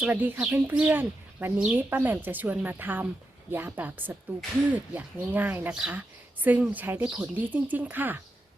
สวัสดีค่ะเพื่อนๆ วันนี้ป้าแหม่มจะชวนมาทำยาปราบศัตรูพืชอย่างง่ายๆนะคะ ซึ่งใช้ได้ผลดีจริง ๆ ค่ะ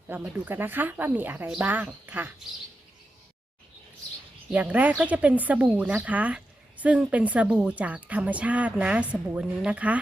เรามาดูกันนะคะว่ามีอะไรบ้างค่ะ อย่างแรกก็จะเป็นสบู่นะคะ ซึ่งเป็นสบู่จากธรรมชาตินะสบู่อันนี้นะคะ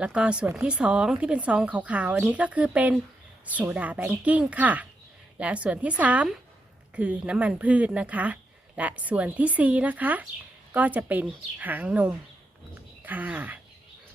แล้วก็ส่วนที่สองที่เป็นซองขาวๆ อันนี้ก็คือเป็นโซดาแบงกิ้งค่ะ และส่วนที่สามคือน้ำมันพืชนะคะ และส่วนที่สี่นะคะ ก็จะเป็นหางนมค่ะ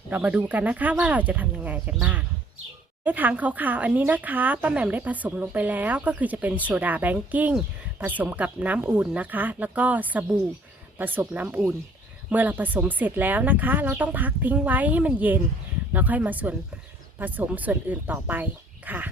เรามาดูกันนะคะว่าเราจะทำยังไงกันบ้างในถังขาวๆอันนี้นะคะป้าแหม่มได้ผสมลงไปแล้วก็คือจะเป็นโซดาแบงกิ้งผสมกับน้ำอุ่นนะคะ แล้วก็สบู่ผสมน้ำอุ่น เมื่อเราผสมเสร็จแล้วนะคะ เราต้องพักทิ้งไว้ให้มันเย็น แล้วค่อยมาส่วนผสมส่วนอื่นต่อไปค่ะ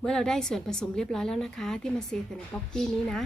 เมื่อเราได้ส่วนผสมเรียบร้อยแล้วนะคะ ที่มาเซฟในป๊อกกี้นี้นะ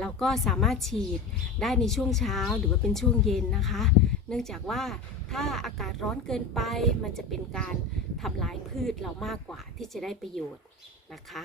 เราก็สามารถฉีดได้ในช่วงเช้าหรือว่าเป็นช่วงเย็นนะคะ เนื่องจากว่าถ้าอากาศร้อนเกินไป มันจะเป็นการทำลายพืชเรามากกว่าที่จะได้ประโยชน์นะคะ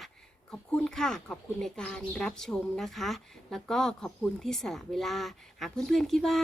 ขอบคุณค่ะ ขอบคุณในการรับชมนะคะ แล้วก็ขอบคุณที่สละเวลา หากเพื่อนๆคิดว่า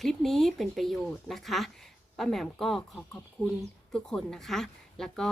คลิปนี้เป็นประโยชน์นะคะป้าแหม่มก็ขอขอบคุณทุกคนนะคะ แล้วก็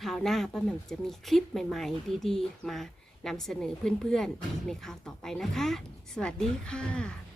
คราวหน้าป้าแหม่มจะมีคลิปใหม่ ๆ ดี ๆ มา นำเสนอเพื่อนๆในคราวต่อไปนะคะ สวัสดีค่ะ